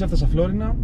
Μόλις έφτασα Φλόρινα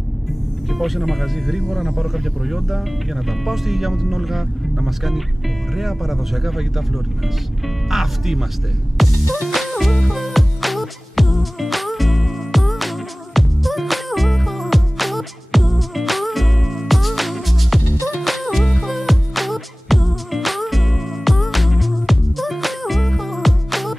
και πάω σε ένα μαγαζί γρήγορα να πάρω κάποια προϊόντα για να τα πάω στη γιαγιά μου την Όλγα να μας κάνει ωραία παραδοσιακά φαγητά Φλόρινας. Αυτοί είμαστε!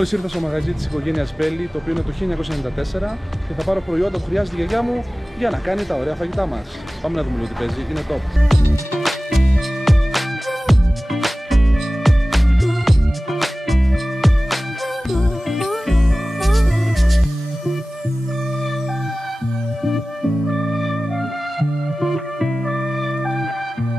Μόλις ήρθα στο μαγαζί της οικογένειας Μπέλη, το οποίο είναι το 1994, και θα πάρω προϊόντα που χρειάζεται η γιαγιά μου για να κάνει τα ωραία φαγητά μας. Πάμε να δούμε λίγο τι παίζει, είναι top.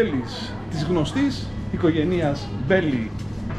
Μπέλης, της γνωστής οικογένειας Μπέλη.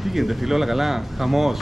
Τι γίνεται φίλε, όλα καλά, χαμός.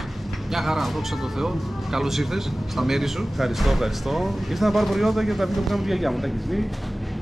Μια χαρά, δόξα τω Θεώ. Καλώς ήρθες στα μέρη σου. Ευχαριστώ, ευχαριστώ. Ήρθα να πάρω προϊόντα για τα βίντεο που κάνουμε τη γιαγιά μου, τα έχεις δει;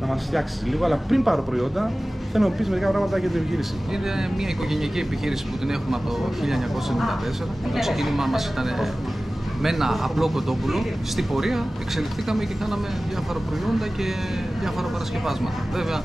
Να μας φτιάξεις λίγο, αλλά πριν πάρω προϊόντα, θέλω να μου πεις μερικά πράγματα για την επιχείρηση. Είναι μια οικογενειακή επιχείρηση που την έχουμε από το 1994. Το ξεκίνημά μας ήταν με ένα απλό κοντόπουλο. Στην πορεία εξελιχθήκαμε και κάναμε διάφορα προϊόντα και διάφορα παρασκευάσματα. Βέβαια,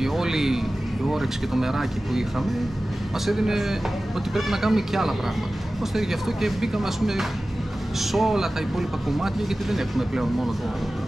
η όλη η όρεξη και το μεράκι που είχαμε μας έδινε ότι πρέπει να κάνουμε και άλλα πράγματα. Ώστε γι' αυτό και μπήκαμε ας πούμε, σε όλα τα υπόλοιπα κομμάτια, γιατί δεν έχουμε πλέον μόνο το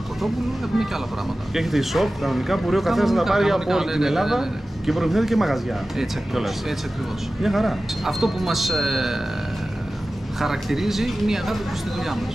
κοτόπουλο, έχουμε και άλλα πράγματα. Και έχετε e-shop κανονικά που μπορεί ο καθένας να τα Κανονικά, πάρει από κανονικά, όλη ναι, την ναι, ναι, Ελλάδα ναι, ναι. και προμηθεύετε και μαγαζιά. Έτσι ακριβώς. Κιόλας. Έτσι ακριβώς. Μια χαρά. Αυτό που μας ε, χαρακτηρίζει είναι η αγάπη προς τη δουλειά μας.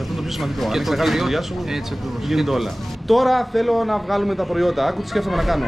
Αυτό είναι το πιο σημαντικό. Αν Και έχεις το αγάπη στη κυρίω- δουλειά σου, Έτσι ακριβώς. γίνονται όλα. Τώρα θέλω να βγάλουμε τα προϊόντα. Άκου τι σκέφτομαι να κάνω.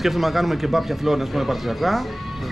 Σκέφτομαι να κάνουμε κεμπάπια Φλώρινας που είναι παρτιζακά.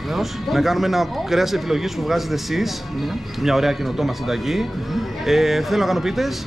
Βεβαίως. Να κάνουμε ένα κρέας επιλογής που βγάζετε εσείς. Ναι. Μια ωραία καινοτόμα συνταγή. Ε, θέλω να κάνω πίτες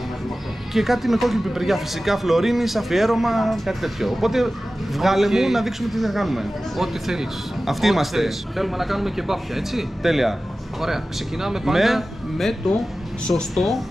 και κάτι με κόκκινη πιπεριά φυσικά, Φλωρίνης, αφιέρωμα, κάτι τέτοιο. Οπότε βγάλε Οκ. μου να δείξουμε τι θα κάνουμε. Ό,τι θέλεις. Αυτοί Ό,τι είμαστε. θέλεις. Θέλουμε να κάνουμε και μπάπια, έτσι; Τέλεια. Ωραία. Ξεκινάμε πάντα με, το σωστό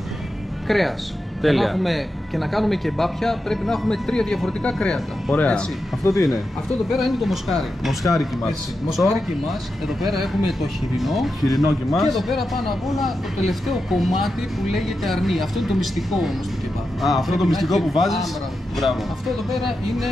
κρέας. Τέλεια. Για να έχουμε και να κάνουμε και μπάπια πρέπει να έχουμε τρία διαφορετικά κρέατα. Ωραία. Έτσι. Αυτό τι είναι; Αυτό εδώ πέρα είναι το μοσχάρι. Μοσχάρικι μας. Έτσι. Μοσχάρικι μας. Εδώ πέρα έχουμε το χοιρινό. Χοιρινόκι Και μας. εδώ πέρα πάνω απ' όλα το τελευταίο κομμάτι που λέγεται αρνί. Αυτό είναι το μυστικό όμως του κεμπάπ. Α, αυτό Πρέπει το να μυστικό έχει- που βάζεις; Α, μπράβο. Μπράβο. Αυτό εδώ πέρα είναι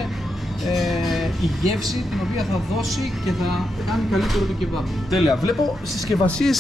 ε, η γεύση την οποία θα δώσει και θα κάνει καλύτερο το κεμπάπ. Τέλεια. Βλέπω συσκευασίες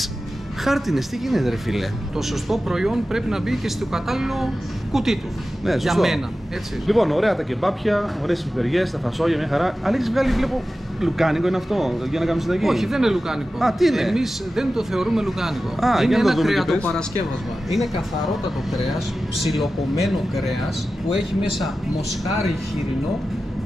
χάρτινες. Τι γίνεται ρε φίλε; Το σωστό προϊόν πρέπει να μπει και στο κατάλληλο κουτί του. Ναι, για σωστό. μένα. Έτσι. Λοιπόν, ωραία τα κεμπάπια, ωραίες πιπεριές, τα φασόλια, μια χαρά. Αλλά έχεις βγάλει, βλέπω, λουκάνικο είναι αυτό για να κάνουμε συνταγή. Όχι, δεν είναι λουκάνικο. Α, τι είναι; Εμείς δεν το θεωρούμε λουκάνικο. Α, είναι για να το ένα δούμε τι πες. κρεατοπαρασκεύασμα. Είναι καθαρότατο κρέας, ψιλοκομμένο κρέας που έχει μέσα μοσχάρι χοιρινό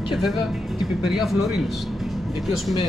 και βέβαια την πιπεριά φλωρίνης. Γιατί ας πούμε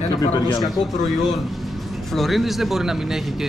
ένα πιπεριά παραδοσιακό προϊόν φλωρίνης δεν μπορεί να μην έχει και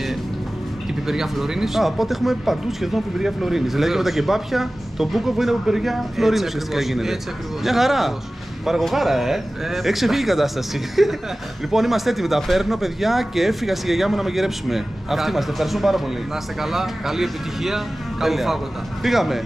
την πιπεριά φλωρίνης. Α, οπότε έχουμε παντού σχεδόν πιπεριά φλωρίνης. Δηλαδή και με τα Βεβαίως. κεμπάπια, το μπούκοβο είναι πιπεριά φλωρίνης ακριβώς, ουσιαστικά γίνεται. έτσι ακριβώς, Μια έτσι χαρά. ακριβώς. Παραγωγάρα, ε. Ε, Έχει ξεφύγει η κατάσταση. λοιπόν, είμαστε έτοιμοι. Τα παίρνω, παιδιά, και έφυγα στη γιαγιά μου να μαγειρέψουμε. Αυτοί Κα- είμαστε. Ευχαριστούμε πάρα πολύ. Να είστε καλά, καλή επιτυχία, καλό Τέλεια. φάγωτα. Πήγαμε.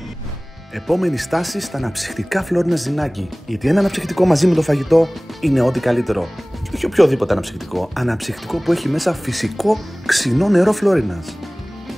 Επόμενη στάση στα αναψυχτικά φλόρινα ζυνάκι. Γιατί ένα αναψυχτικό μαζί με το φαγητό είναι ό,τι καλύτερο. Και όχι οποιοδήποτε αναψυχτικό. Αναψυχτικό που έχει μέσα φυσικό ξινό νερό φλόρινας.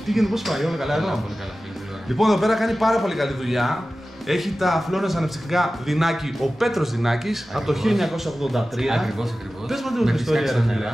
Τι γίνεται, πώς πάει, όλα καλά, εδώ. Πολύ καλά, φίλε. Λοιπόν, εδώ πέρα κάνει πάρα πολύ καλή δουλειά. Έχει τα φλόρες αναψυκτικά Δινάκη, ο Πέτρος Δινάκης, από το 1983. Ακριβώς, ακριβώς. Πες μας λίγο την ιστορία, ρε φίλε.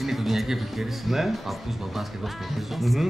Είναι οικογενειακή επιχείρηση. Ναι. Παππούς, μπαμπάς και εδώ σπιτίζω. Μμμ.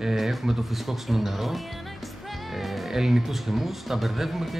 Ε, έχουμε το φυσικό ξινό νερό. Ε, Ελληνικούς χυμούς. Τα μπερδεύουμε και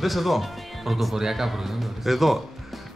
Δες εδώ, πρωτοποριακά προϊόντα. ορίστε. εδώ.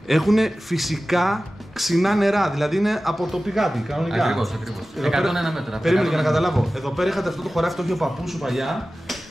Έχουν φυσικά ξινά νερά, δηλαδή είναι από το πηγάδι, κανονικά. Ακριβώς, ακριβώς. Εδώ πέρα- 101 μέτρα. Περίμενε για να 101. καταλάβω. Εδώ πέρα είχατε αυτό το χωράφι, το είχε ο παππούς σου παλιά.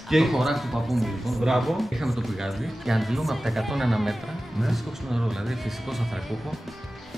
Και... Το χωράφι του παππού μου λοιπόν. Μπράβο. Είχαμε το πηγάδι και αντιλούμε από τα 101 μέτρα Ναι. φυσικό ξινό νερό. Δηλαδή φυσικό ανθρακούχο,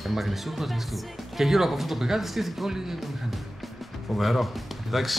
ε, μαγνησιούχο, ασβεστιούχο. Και γύρω από αυτό το πηγάδι στήθηκε όλη η βιομηχανία. Φοβερό. Εντάξει.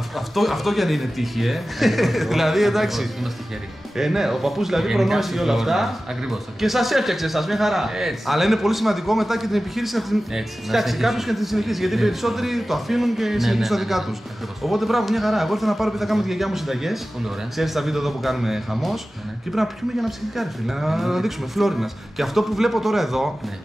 Αυ- αυτό, αυτό για να είναι τύχη, ε. δηλαδή, εντάξει. Είμαστε τυχεροί. Ε, ναι, ο παππούς δηλαδή προνόησε και όλα αυτά. Ακριβώς. Και σας έφτιαξε εσά, μια χαρά. Έτσι. Αλλά είναι πολύ σημαντικό μετά και την επιχείρηση να την Έτσι, να φτιάξει συνεχίσουν. κάποιο και να την συνεχίσει. Γιατί οι Ναι. περισσότεροι το αφήνουν και ναι, συνεχίζουν τα ναι, δικά ναι, τους. ακριβώς. Οπότε μπράβο, μια χαρά. Εγώ ήρθα να πάρω επειδή θα κάνουμε τη γιαγιά μου συνταγές. Πολύ ωραία. Ξέρεις τα βίντεο εδώ που κάνουμε χαμός. ναι. Και πρέπει να πιούμε για να ψυχικά, ρε φίλε. Να, να δείξουμε Φλόρινα. Και αυτό που βλέπω τώρα εδώ Ναι.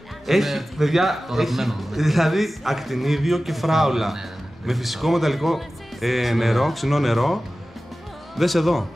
έχει, Είναι παιδιά, το έχει, αγαπημένο μου, ναι. δηλαδή ακτινίδιο και φράουλα. Ναι, ναι, ναι. Με φυσικό μεταλλικό ε, νερό, ξινό νερό. Δες εδώ.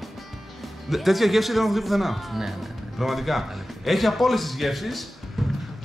Δε- τέτοια γεύση δεν έχω δει πουθενά. Ναι, ναι, ναι. Πραγματικά. Αλήθεια. Έχει από όλε τι γεύσεις,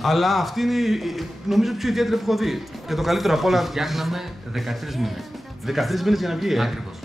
αλλά αυτή είναι η- η- νομίζω πιο ιδιαίτερη που έχω δει. Και το καλύτερο απ' όλα, Φτιάχναμε 13 μήνες. 13 μήνες για να βγει. Ε; Ακριβώς.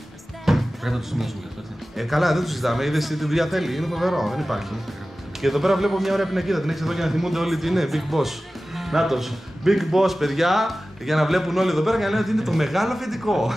Πρέπει να το σημειώσουμε αυτό, έτσι. Ε, καλά, δεν το συζητάμε. Είδες τι δουλειά θέλει. Είναι φοβερό, δεν υπάρχει. Και εδώ πέρα βλέπω μια ωραία πινακίδα. Την έχεις εδώ για να θυμούνται όλοι τι είναι. Big Boss. Νάτο. Big Boss, παιδιά, για να βλέπουν όλοι εδώ πέρα και να λένε ότι είναι το μεγάλο αφεντικό.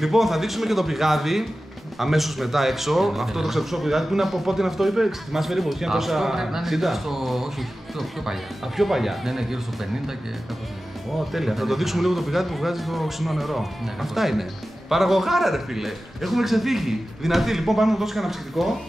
Λοιπόν, θα δείξουμε και το πηγάδι αμέσως μετά έξω. αυτό το ξακουστό πηγάδι που είναι από πότε είναι αυτό, είπε. Θυμάσαι περίπου, 1960. Αυτό πρέπει να είναι γύρω στο. Όχι, πιο, πιο παλιά. Α, πιο παλιά. Ναι, ναι, γύρω στο 50 και κάπως έτσι. Ω, τέλεια. Θα το δείξουμε λίγο το πηγάδι που βγάζει το ξινό νερό. Ναι, Αυτά ακριβώς. είναι. Παραγωγάρα, ρε φίλε. Έχουμε ξεφύγει. Δυνατή, λοιπόν, πάμε να δώσει κανένα ψυχτικό,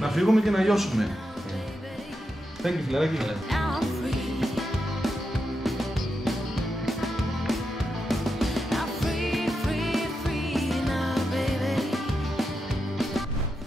να φύγουμε και να λιώσουμε. Thank you, φιλαράκι.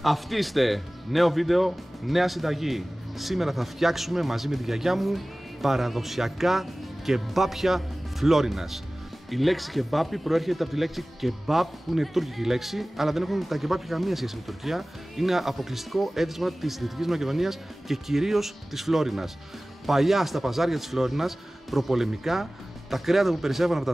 Αυτή είστε. Νέο βίντεο, νέα συνταγή. Σήμερα θα φτιάξουμε μαζί με τη γιαγιά μου παραδοσιακά κεμπάπια Φλόρινας. Η λέξη κεμπάπι προέρχεται από τη λέξη κεμπάπ που είναι τουρκική λέξη, αλλά δεν έχουν τα κεμπάπια καμία σχέση με την Τουρκία. Είναι αποκλειστικό έδισμα της Δυτικής Μακεδονίας και κυρίως της Φλόρινας. Παλιά στα παζάρια της Φλόρινας, προπολεμικά, τα κρέατα που περισσεύαν από τα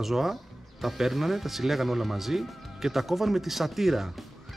ζώα τα παίρνανε, τα συλλέγανε όλα μαζί και τα κόβαν με τη σατήρα.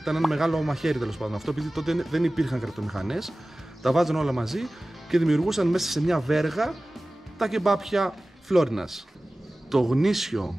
Ήταν ένα μεγάλο μαχαίρι τέλος πάντων αυτό, επειδή τότε δεν υπήρχαν κρατομηχανές. Τα βάζαν όλα μαζί και δημιουργούσαν μέσα σε μια βέργα τα κεμπάπια Φλόρινα. Το γνήσιο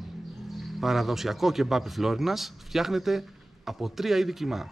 παραδοσιακό κεμπάπι Φλόρινας φτιάχνεται από τρία είδη κιμά.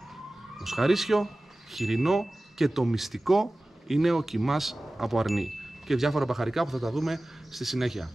Μοσχαρίσιο, χοιρινό και το μυστικό είναι ο κιμάς από αρνί. Και διάφορα μπαχαρικά που θα τα δούμε στη συνέχεια.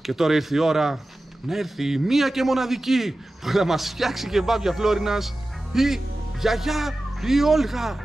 Και τώρα ήρθε η ώρα να έρθει η μία και μοναδική που θα μας φτιάξει κεμπάπια Φλόρινας η γιαγιά η Όλγα.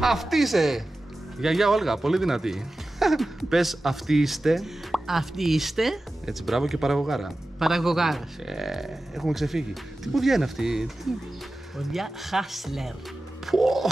Αυτή είσαι! Γιαγιά Όλγα, πολύ δυνατή. Πες αυτή είστε. Αυτοί είστε Έτσι, μπράβο και παραγωγάρα. παραγωγάρας. Ε, έχουμε ξεφύγει. Τι πουδιά είναι αυτή; Τι- Ποδιά Χάσλερ. Πω,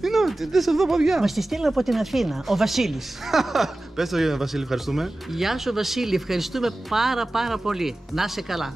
τι είναι, τι είναι σε αυτό ποδιά. Μας τη στείλω από την Αθήνα, ο Βασίλης. Πες το ε, Βασίλη, ευχαριστούμε. Γεια σου Βασίλη, ευχαριστούμε πάρα πάρα πολύ. Να είσαι καλά.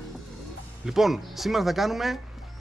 Λοιπόν, σήμερα θα κάνουμε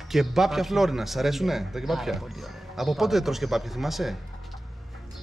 κεμπάπια Φλόρινα. Σ' αρέσουνε τα κεμπάπια; πολύ ωραία. Από πότε τρως κεμπάπια, θυμάσαι;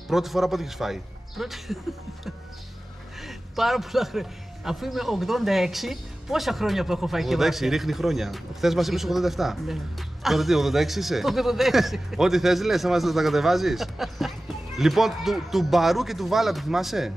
Πρώτη φορά πότε έχεις φάει; Πρώτη- πάρα πολλά χρόνια. Αφού είμαι 86, πόσα χρόνια που έχω φάει και 86, ρίχνει χρόνια. Χθες μας είπες 87. Ναι. Τώρα τι, 86 είσαι; 86. Ό,τι θες λες, θα μας τα κατεβάζεις. λοιπόν, του, του Μπαρού και του Βάλα, το θυμάσαι;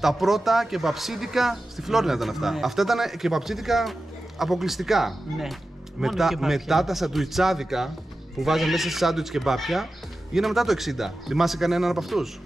Τα πρώτα κεμπαψίδικα στη Φλόρινα ήταν αυτά. Ναι. Αυτά ήταν κεμπαψίδικα αποκλειστικά. ναι. Μόνο Μετά, και πάπια. μετά τα σαντουιτσάδικα που βάζαν μέσα σε σάντουιτς και μπάπια, γίνανε μετά το 60. Θυμάσαι κανέναν από αυτούς;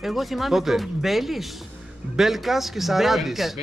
Εγώ θυμάμαι Τότε. το Μπέλης. Μπέλκας και Σαράντης.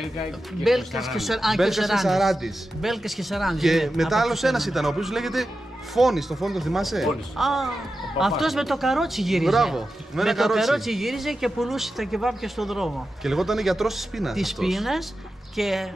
Μπέλκας και Σαρ- α, και Μπέλκας και Σαράντης. Σαράντης. Μπέλκας και Σαράντης. Και ναι, μετά από άλλος τους ένας ένα. ήταν, ο οποίος λέγεται Φόνη. Το φόνη το θυμάσαι; Α, αυτός με το καρότσι γύριζε. Μπράβο, με με, ένα το καρότσι. καρότσι γύριζε και πουλούσε τα κεβάπια στον δρόμο. Και λεγόταν γιατρός της πείνας. Της πείνας και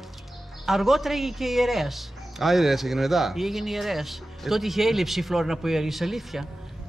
αργότερα έγινε και ιερέας. Α, είναι, έγινε μετά. Έγινε ιερέας. Τότε είχε έλλειψη η Φλόρινα από ιερεί, αλήθεια.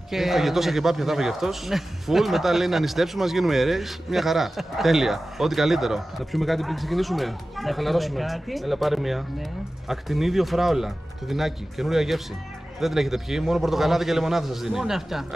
Και... Έφαγε τόσα και πάπια, θα έφαγε αυτός. Φουλ, μετά λέει να νηστέψουμε, μα γίνουμε ιερέες. Μια χαρά. Τέλεια. Ό,τι καλύτερο. Να πιούμε κάτι πριν ξεκινήσουμε. Να χαλαρώσουμε. κάτι. Έλα, πάρε μια. Ναι. Ακτινίδιο φράουλα. Το δινάκι. Καινούρια γεύση. Δεν την έχετε πιει, μόνο πορτοκαλάδα και λεμονάδα σας δίνει. Μόνο αυτά.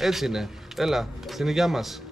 Ε, έτσι είναι. Έλα, στην υγειά μας.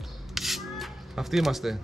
Αυτοί είμαστε.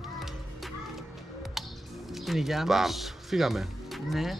Στην υγειά Παμ. μας. Φύγαμε. Ναι.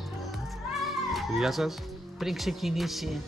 Στην υγειά σας. Πριν ξεκινήσει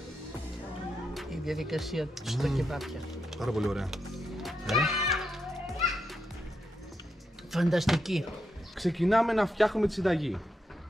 η διαδικασία στο κεβάπια. Πάρα πολύ ωραία. Ε. Φανταστική. Ξεκινάμε να φτιάχνουμε τη συνταγή.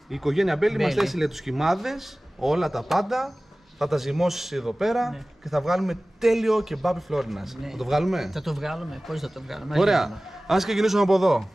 Η οικογένεια Μπέλη μας Μπέλη. έστειλε τους κοιμάδες, όλα τα πάντα θα τα ζυμώσεις εδώ πέρα Ναι. και θα βγάλουμε τέλειο κεμπάπι φλόρινας. Ναι. Θα το βγάλουμε; Θα το βγάλουμε. Πώς θα το βγάλουμε; Ωραία. Αλήθεια. Ας ξεκινήσουμε από εδώ.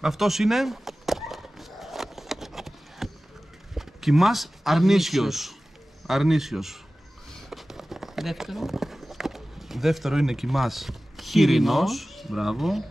Αυτός είναι κοιμάς αρνίσιος. Αρνίσιος. Δεύτερο. Δεύτερο είναι κοιμάς Χοιρινός. χοιρινός. Μπράβο.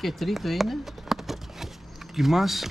Και τρίτο είναι; Κοιμάς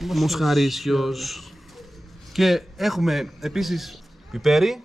μοσχαρίσιος. Και έχουμε επίσης πιπέρι,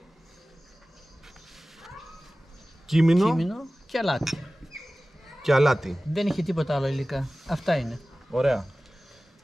κίμινο, Κείμενο και αλάτι. και αλάτι. Δεν είχε τίποτα άλλο υλικά. Αυτά είναι. Ωραία.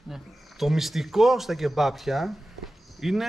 Ναι. Το μυστικό στα κεμπάπια είναι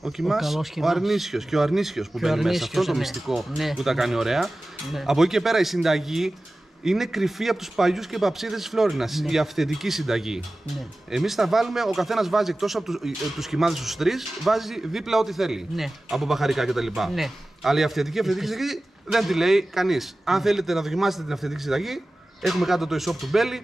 ο κοιμάς, καλός ο, κοιμάς. αρνίσιος και ο αρνίσιος που Και ο μπαίνει μέσα. Αυτό αρνίσιος, είναι το ναι. μυστικό Ναι. που τα κάνει ωραία. Ναι. Από εκεί και πέρα η συνταγή είναι κρυφή από τους παλιούς κεμπαψίδες της Φλόρινας. Η αυθεντική συνταγή. Ναι. Εμείς θα βάλουμε, ο καθένας βάζει εκτός από τους, ε, τους κοιμάδες τους τρεις, βάζει δίπλα ό,τι θέλει. Ναι. Από μπαχαρικά κτλ. Ναι. Αλλά η αυθεντική, αυθεντική συνταγή δεν τη λέει κανείς. Αν θέλετε να δοκιμάσετε την αυθεντική συνταγή, έχουμε κάτω το e-shop του Belly,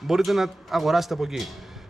μπορείτε να αγοράσετε από εκεί.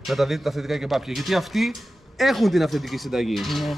Να τα δείτε τα αυθεντικά κεμπάπια. Γιατί αυτοί έχουν την αυθεντική συνταγή. ναι.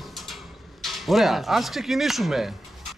Ωραία, ας ξεκινήσουμε.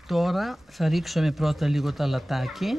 Τώρα θα ρίξουμε πρώτα λίγο το αλατάκι.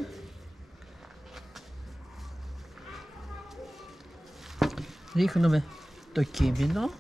Ρίχνουμε το κίμινο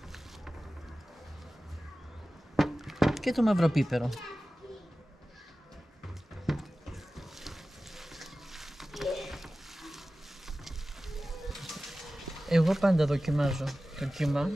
και το μαυροπίπερο. Εγώ πάντα δοκιμάζω το κύμα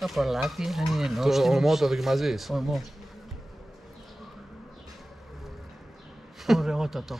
από αλάτι, αν είναι Το νόστιμος. ομό το δοκιμαζείς; Ομό. Ωραιότατο.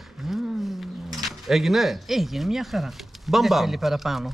Έγινε; Έγινε μια χαρά. Μπαμ, Δεν μπαμ. θέλει παραπάνω.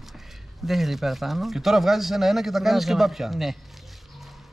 Δεν θέλει παραπάνω. Και τώρα βγάζεις ένα-ένα και τα κάνεις Βγάζαμε- κεμπάπια. Ναι,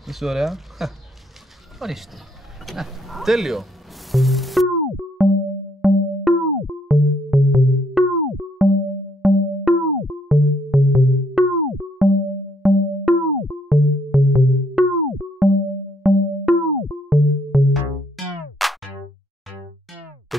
Είσαι ωραία. ορίστε. Τέλειο.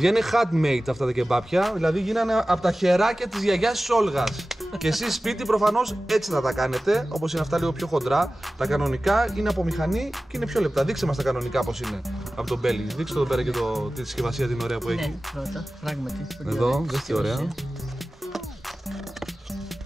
Παιδιά είναι handmade αυτά τα κεμπάπια, δηλαδή γίνανε από τα χεράκια της γιαγιάς της Όλγας. και εσείς σπίτι προφανώς έτσι θα τα κάνετε, όπως είναι αυτά λίγο πιο χοντρά. Τα κανονικά είναι από μηχανή και είναι πιο λεπτά. Δείξε μας τα κανονικά πώς είναι από τον Μπέλι. Δείξτε εδώ πέρα και το, τη συσκευασία την ωραία που έχει. Ναι, πρώτα, πράγματι. Εδώ, δες τι ωραία.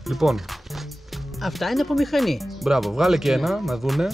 Λοιπόν, Αυτά είναι από μηχανή. μπράβο, βγάλε και ένα να δούνε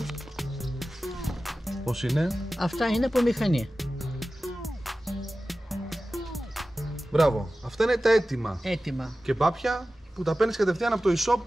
πώς είναι. Αυτά είναι από μηχανή. Μπράβο, αυτά είναι τα έτοιμα. Έτοιμα. κεμπάπια που τα παίρνεις κατευθείαν από το e-shop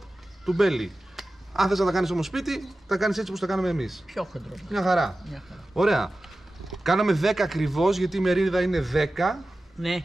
του Μπέλι. Αν θες να τα κάνεις όμως σπίτι, τα κάνεις έτσι όπως τα κάνουμε εμείς. Πιο χοντρό. Μια χαρά. Μια χαρά. Ωραία. Κάναμε 10 ακριβώς γιατί η μερίδα είναι 10. Ναι.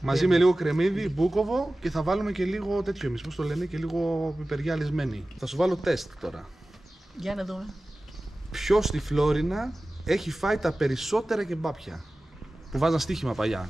Μαζί με λίγο κρεμμύδι, μπούκοβο και θα βάλουμε και λίγο τέτοιο εμείς. Πώς το λένε, και λίγο πιπεριά λισμένη. Θα σου βάλω τεστ τώρα. Για να δούμε. Ποιος στη Φλόρινα έχει φάει τα περισσότερα κεμπάπια; Που βάζαν στοίχημα παλιά.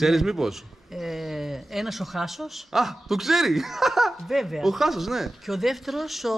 Ξέρεις μήπως; Ε, ένας ο Χάσος, Α, το ξέρει! βέβαια. Ο Χάσος, ναι. Και ο δεύτερος ο...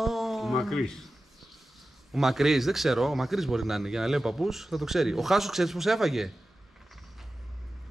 Ο Μακρύς, δεν ξέρω. Ο Μακρύς μπορεί να είναι. Για να λέει ο παππούς, θα το ξέρει. Ο Χάσος ξέρεις πώς έφαγε;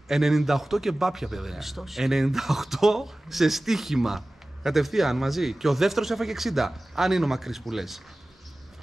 98 και μπάπια, παιδιά. Χριστός. 98 σε στοίχημα. Κατευθείαν μαζί. Και ο δεύτερος έφαγε 60. Αν είναι ο Μακρύς που λες.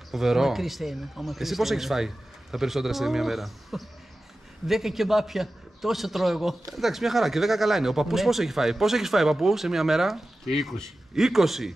Ο Φοβερό. Μακρύς θα είναι. Ο Μακρύς Εσύ θα πώ έχεις είναι. φάει τα περισσότερα σε μία μέρα; Δέκα κεμπάπια. Τόσο τρώω εγώ. Εντάξει, μια χαρά και 10 καλά είναι. Ο παππούς Ναι. πώς έχει φάει; Πώς έχεις φάει, παππού, σε μία μέρα; Και 20. 20.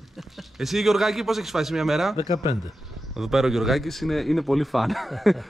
Εσύ, Γιωργάκη, πώς έχεις φάει σε μία μέρα; 15. Εδώ πέρα ο Γιωργάκης είναι, είναι πολύ φαν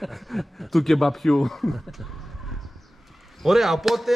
του κεμπαπιού. Ωραία, οπότε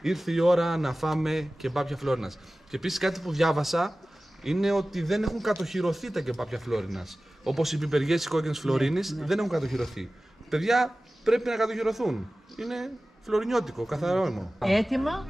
ήρθε η ώρα να φάμε κεμπάπια Φλόρινας. Και επίσης κάτι που διάβασα είναι ότι δεν έχουν κατοχυρωθεί τα κεμπάπια Φλόρινας. Όπως οι πιπεριές της κόκκινης Φλωρίνης δεν έχουν κατοχυρωθεί. Παιδιά, πρέπει να κατοχυρωθούν. Είναι φλωρινιώτικο, καθαρό αίμα. Έτοιμα.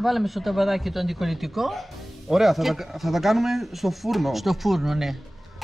Βάλαμε στο ταβαδάκι το αντικολλητικό. Ωραία, θα, τα, θα τα κάνουμε στο φούρνο. Στο φούρνο, ναι.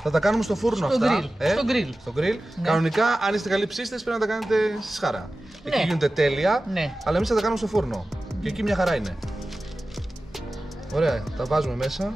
Θα τα κάνουμε στο φούρνο Στο αυτά. γκριλ. Στο γκριλ. Στο γκριλ. Κανονικά, αν είστε καλοί ψήστες, πρέπει να τα κάνετε στη σχάρα. Εκεί Ναι. γίνονται τέλεια. Ναι. Αλλά εμείς θα τα κάνουμε στο φούρνο. Και εκεί μια χαρά είναι. Ωραία, τα βάζουμε μέσα.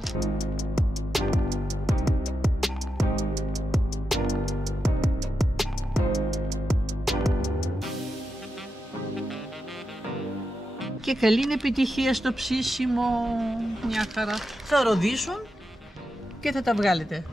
Και καλή είναι επιτυχία στο ψήσιμο. Μια χαρά. Θα ροδίσουν και θα τα βγάλετε.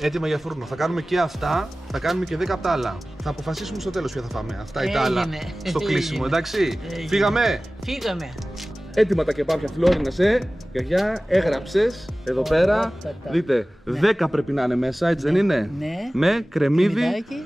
έτοιμα για φούρνο. Θα κάνουμε και αυτά, θα κάνουμε και 10 από τα άλλα. Θα αποφασίσουμε στο τέλος ποια θα φάμε. Αυτά ή τα άλλα. Έγινε. Στο κλείσιμο, Έγινε. εντάξει. Έγινε. Φύγαμε. Φύγαμε. Έτοιμα τα κεπάπια Φλόρινα, ε. Γιαγιά, έγραψες εδώ πέρα. τα, τα. Δείτε, 10 πρέπει να είναι μέσα, έτσι δεν είναι; Ναι. Με κρεμμύδι, Κρεμμυδάκι.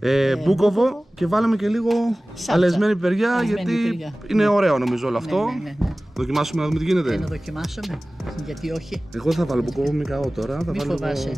Ε, μπούκοβο και βάλαμε και λίγο Σάλτσα. αλεσμένη πιπεριά Αλεσμένη γιατί πιπεριά. είναι Ναι. ωραίο νομίζω όλο αυτό. Ναι, ναι, ναι. Δοκιμάσουμε να δούμε τι γίνεται. Ε, να δοκιμάσουμε. Γιατί όχι. Εγώ θα βάλω μπούκοβο, μη καώ τώρα. Θα Μη βάλω φοβάσαι.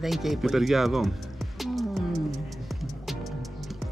Δεν καίει πολύ. πιπεριά εδώ.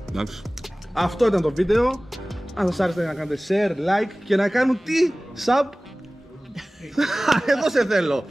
Εντάξει. Αυτό ήταν το βίντεο. Αν σας άρεσε να κάνετε share, like και να κάνουν τι, sub. Εδώ σε θέλω.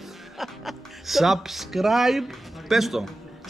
Subscribe. Πες το.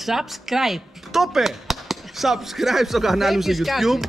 Subscribe. Το πες. Subscribe στο κανάλι μου στο Έχεις YouTube.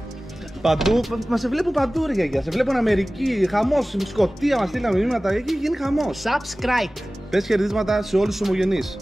Παντού. Μα σε βλέπω παντού, ρε γιαγιά. Σε βλέπω Αμερική. Χαμός. Στην Σκωτία μας στείλανε μηνύματα. Εκεί γίνει χαμός. Subscribe. Πες χαιρετίσματα σε όλους τους ομογενείς.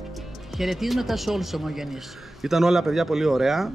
Χαιρετίσματα σε όλους τους ομογενείς. Ήταν όλα παιδιά πολύ ωραία.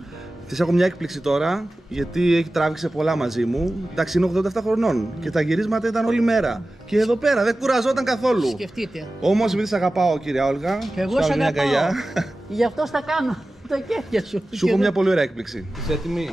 Της έχω μια έκπληξη τώρα, γιατί έχει τράβηξε πολλά μαζί μου. Εντάξει, είναι 87 χρονών και τα γυρίσματα ήταν όλη μέρα. Και εδώ πέρα δεν κουραζόταν καθόλου. Σκεφτείτε. Όμως, επειδή σε αγαπάω, κυρία Όλγα, Και εγώ σου σε κάνω μια αγαπάω. αγκαλιά. Γι' αυτό στα κάνω τα κέρια σου. Σου έχω μια πολύ ωραία έκπληξη. Είσαι έτοιμη;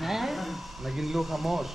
Ναι. να γίνει λίγο χαμός;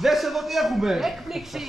Δες εδώ τι έχουμε! Έκπληξη.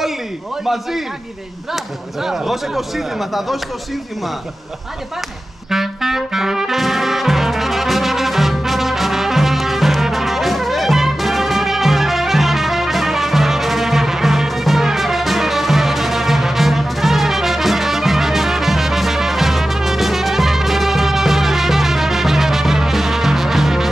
Όλοι, Όλοι μαζί! Βαλκάνιδες. Μπράβο, μπράβο. Δώσε το σύνθημα, θα δώσει το σύνθημα. Άντε πάμε.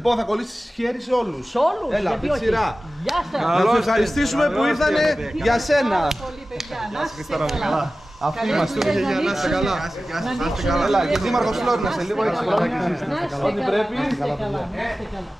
Λοιπόν, θα κολλήσει χέρι σε όλους. Σε όλους. Έλα, γιατί με όχι. σειρά. Γεια σας. Να τους ευχαριστήσουμε που ήρθανε για σένα. Πολύ παιδιά. Να είστε καλά. Αυτοί Καλή είμαστε. δουλειά, να Να είστε ανοίξουμε. καλά. Να ανοίξουμε. Έλα, και Δήμαρχος Φλόρινας, σε λίγο Να έχεις είστε πολλά καλά. και εσείς. Να είστε Ό,τι καλά, πρέπει. να είστε καλά, να είστε καλά.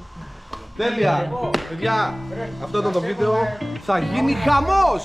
Τέλεια. Παιδιά, αυτό ήταν το βίντεο. Θα γίνει χαμός!